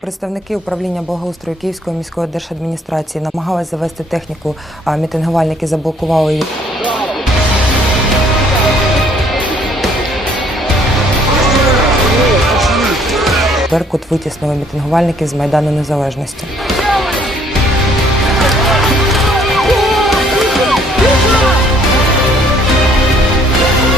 Представники управління благоустрою Київської міської держадміністрації намагались завести техніку, а мітингувальники заблокували її. Беркут витіснили мітингувальників з Майдану Незалежності.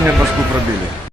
Мне башку пробили.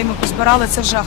Дітей ми позбирали, це жах.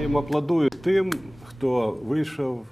Їм аплодую тим, хто вийшов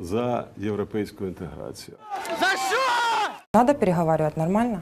за європейську інтеграцію. За що? Надо переговаривать нормально?